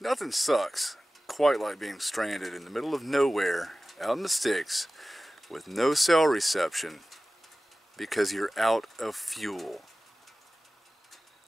Nothing sucks quite like being stranded in the middle of nowhere, out in the sticks, with no cell reception because you're out of fuel.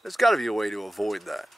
There's got to be a way to avoid that.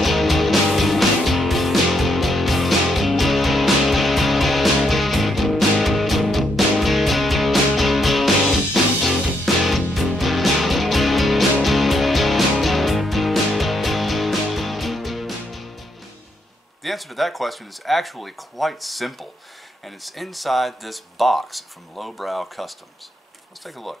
Answer to that question is actually quite simple, and it's inside this box from Lowbrow Customs. Let's take a look.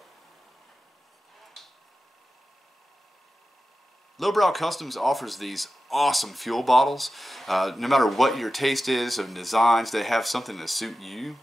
Lowbrow Customs offers these awesome fuel bottles. Uh, no matter what your taste is of designs, they have something to suit you.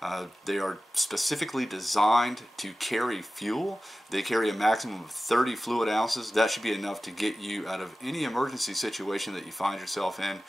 Uh, they are specifically designed to carry fuel. They carry a maximum of 30 fluid ounces. That should be enough to get you out of any emergency situation that you find yourself in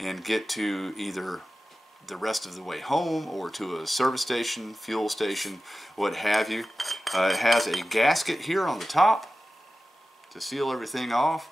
and get to either the rest of the way home or to a service station, fuel station, what have you. Uh, it has a gasket here on the top to seal everything off.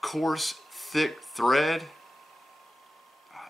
Coarse, thick thread.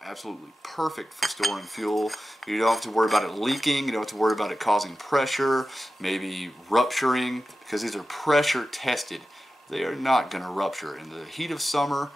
Absolutely perfect for storing fuel. You don't have to worry about it leaking. You don't have to worry about it causing pressure, maybe rupturing, because these are pressure tested. They are not going to rupture. In the heat of summer,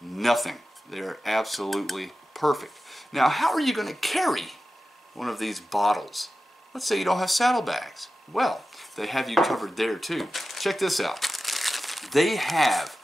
nothing they're absolutely perfect. Now, how are you going to carry one of these bottles? Let's say you don't have saddlebags. Well, they have you covered there too. Check this out. They have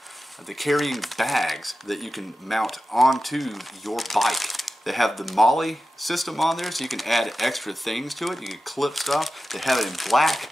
the carrying bags that you can mount onto your bike. They have the MOLLE system on there so you can add extra things to it. You can clip stuff. They have it in black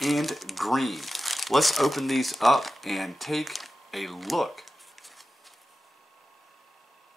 and green. Let's open these up and take a look.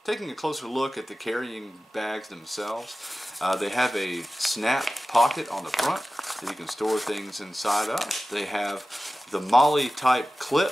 Taking a closer look at the carrying bags themselves, uh, they have a snap pocket on the front that you can store things inside of. They have the MOLLE type clip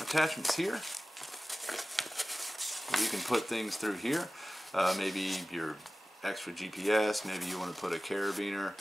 attachments here. You can put things through here. Uh, maybe your extra GPS, maybe you want to put a carabiner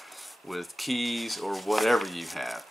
with keys or whatever you have.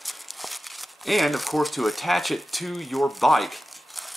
And of course to attach it to your bike,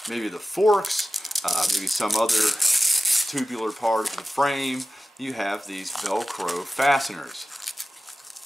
maybe the forks, uh, maybe some other tubular part of the frame, you have these Velcro fasteners.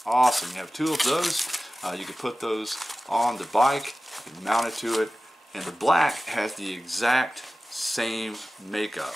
Awesome, you have two of those. Uh, you can put those on the bike, can mount it to it, and the black has the exact same makeup,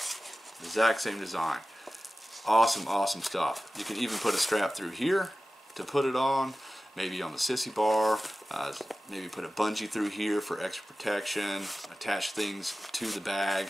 exact same design. Awesome, awesome stuff. You can even put a strap through here to put it on, maybe on the sissy bar, uh, maybe put a bungee through here for extra protection, attach things to the bag.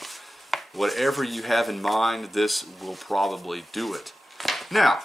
Whatever you have in mind, this will probably do it. Now,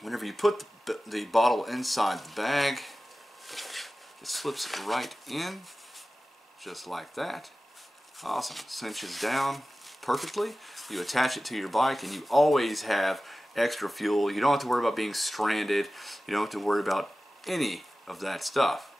whenever you put the, the bottle inside the bag, it slips right in, just like that. Awesome, cinches down perfectly. You attach it to your bike and you always have extra fuel. You don't have to worry about being stranded. You don't have to worry about any of that stuff.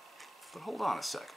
But hold on a second.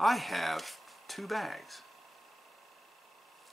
I have two bags.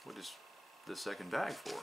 What is the second bag for?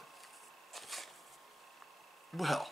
Well,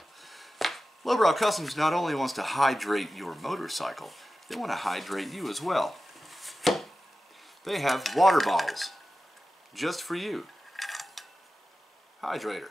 Lowbrow Customs not only wants to hydrate your motorcycle, they want to hydrate you as well. They have water bottles just for you. Hydrator.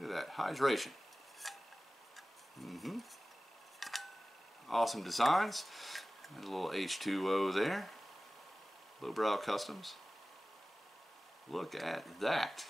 Look at that, hydration. Mm-hmm. Awesome designs. a little H2O there. Lowbrow Customs. Look at that.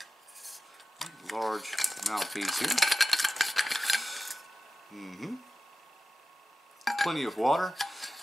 Large mouthpiece here. Mm-hmm. Plenty of water.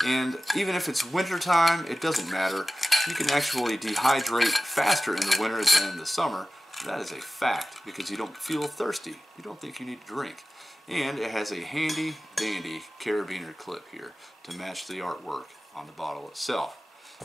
And even if it's winter time, it doesn't matter. You can actually dehydrate faster in the winter than in the summer. That is a fact because you don't feel thirsty. You don't think you need to drink. And it has a handy dandy carabiner clip here to match the artwork on the bottle itself.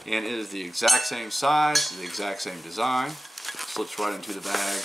And it is the exact same size, the exact same design. Slips right into the bag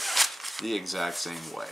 the exact same way.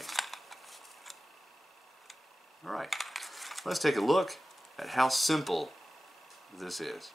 Alright, let's take a look at how simple this is.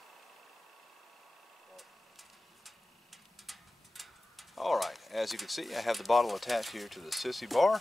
Alright, as you can see I have the bottle attached here to the sissy bar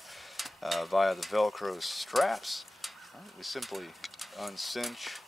uh, via the velcro straps Right, we simply uncinch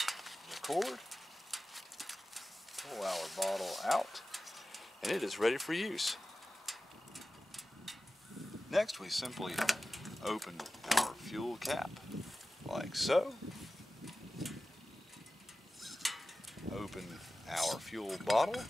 the cord, pull our bottle out, and it is ready for use. Next we simply open our fuel cap like so. Open our fuel bottle.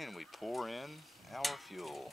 And we pour in our fuel.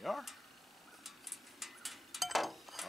we are.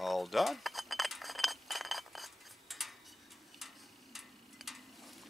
All done.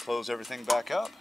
Close everything back up.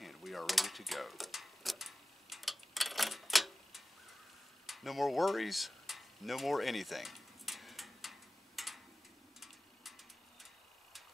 And we are ready to go. No more worries, no more anything.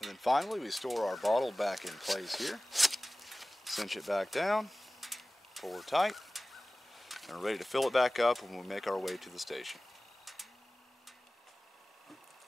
And then finally we store our bottle back in place here. Cinch it back down, pull tight and we're ready to fill it back up when we make our way to the station.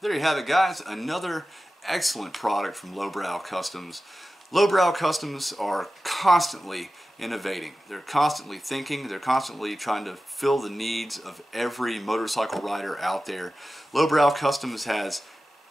There you have it guys, another excellent product from Lowbrow Customs. Lowbrow Customs are constantly innovating. They're constantly thinking, they're constantly trying to fill the needs of every motorcycle rider out there. Lowbrow Customs has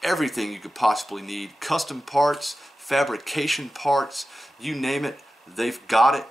everything you could possibly need. Custom parts, fabrication parts, you name it, they've got it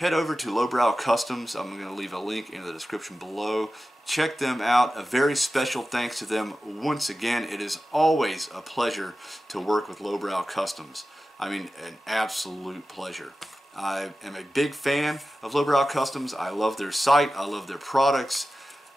head over to Lowbrow Customs. I'm going to leave a link in the description below. Check them out. A very special thanks to them once again. It is always a pleasure to work with Lowbrow Customs. I mean, an absolute pleasure. I am a big fan of Lowbrow Customs. I love their site. I love their products.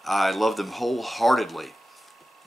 I love them wholeheartedly.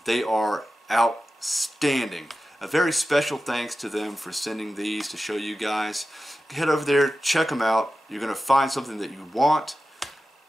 They are outstanding. A very special thanks to them for sending these to show you guys. Head over there, check them out. You're going to find something that you want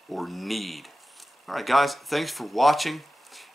or need. Alright guys, thanks for watching.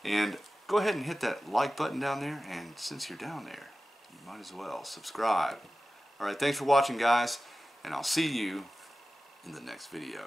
And go ahead and hit that like button down there. And since you're down there, you might as well subscribe. Alright, thanks for watching guys. And I'll see you in the next video.